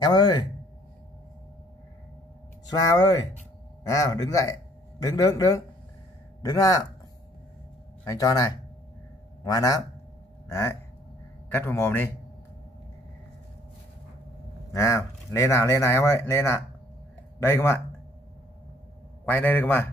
em ơi! Xoa ơi? Nào, đứng dậy. Đứng đứng đứng. Đứng nào. Anh cho này. Ngoan lắm. Đấy. Cắt vào mồm đi. Nào, lên nào lên nào em ơi. Lên nào. Đây các bạn. Quay đây các bạn.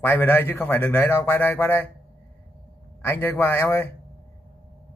Quay về đây chứ không phải đường đấy đâu. Quay đây quay đây. Anh đây qua em ơi.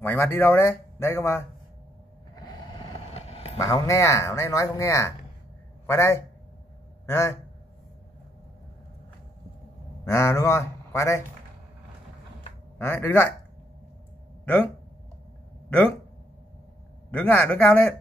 Ngoảnh mặt đi đâu đấy? Đây các bạn bảo không nghe à? Hôm nay nói không nghe à? Qua đây. Đây. À đúng rồi. Qua đây. Đấy, đứng dậy. Đứng. Đứng. Đứng à đứng cao lên.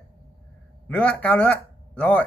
Nữa, cao nữa. Rồi.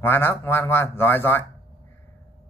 Ngoan lắm, ngoan ngoan. Giỏi giỏi.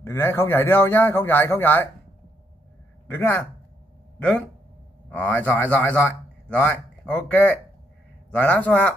Đừng đấy không nhảy đi đâu nhá. Không nhảy không nhảy. Đứng nào. Đứng. Rồi, giỏi giỏi giỏi. Rồi ok. Giỏi lắm số hạo.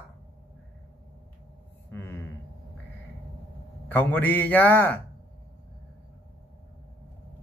Không có đi nhá.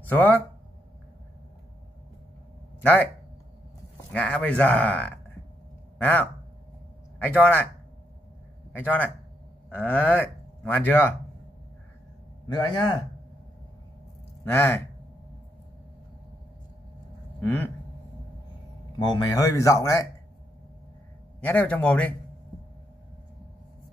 Xuống. Đây. Ngã bây giờ. Nào. Anh cho này. Anh cho này. Đấy. Ngoan chưa? Nữa nhá. Này. Ừ. mồm mày hơi bị rộng đấy nhét vào trong mồm đi.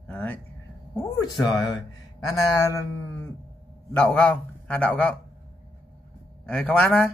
Đấy. Ui trời ơi. Ăn à, đậu không? Hạt đậu không? Đấy, không ăn á?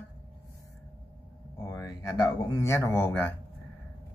Ôi hạt đậu cũng nhét vào mồm kìa.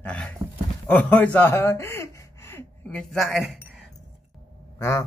À. ôi trời ơi. Nghịch dại. Này không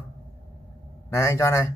này anh cho này.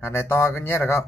Hạt này to có nhét được không?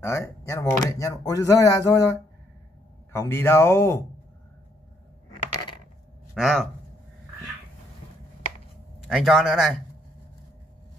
Đấy nhét vào mồm đi nhét ôi rơi ra à, rơi rồi. Không đi đâu nào. Anh cho nữa này.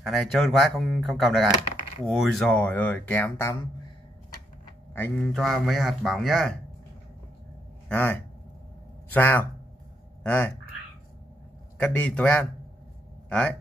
Thằng này trơn quá không không cầm được à? Ôi giời ơi, kém tắm. Anh cho mấy hạt bóng nhá. Này. Sao? Đây cắt đi tối ăn đấy.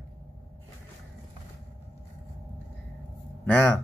Nào.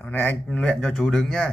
Hôm nay anh luyện cho chú đứng nhá.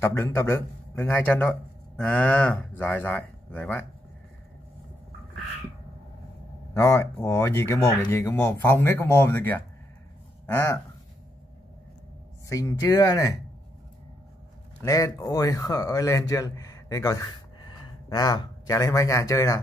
Tập đứng tập đứng. Đứng hai chân thôi à dài dài dài quá. Rồi ôi nhìn cái mồm nhìn cái mồm phong hết cái mồm rồi kìa. À xinh chưa này? Lên, ôi ôi, lên chưa? Lên cầu nào trả lên mái nhà chơi nào.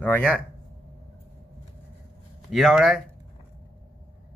Rồi nhá. Gì đâu đây?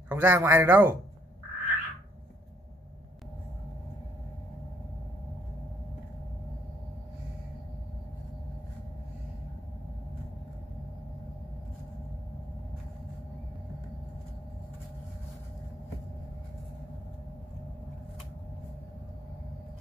Không ra ngoài được đâu.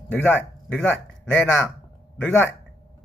Đứng dậy đứng dậy. Lên nào, đứng dậy.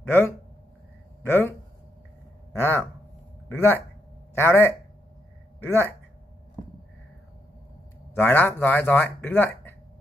Đứng đứng. Nào, đứng dậy. Chào đấy đứng dậy. Giỏi lắm, giỏi giỏi. Đứng dậy.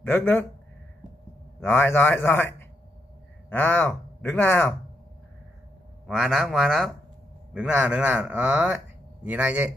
Đứng đứng. Giỏi giỏi giỏi. Nào, đứng nào. Ngoan lắm ngoan lắm. Đứng nào đứng nào. Đấy, nhìn này chị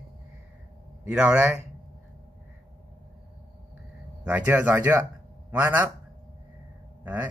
đi đâu đây? Giỏi chưa giỏi chưa? Ngoan lắm đấy.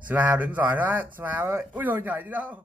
Sư Hào đứng giỏi đó sư Hào ơi. Ui rồi nhảy đi đâu?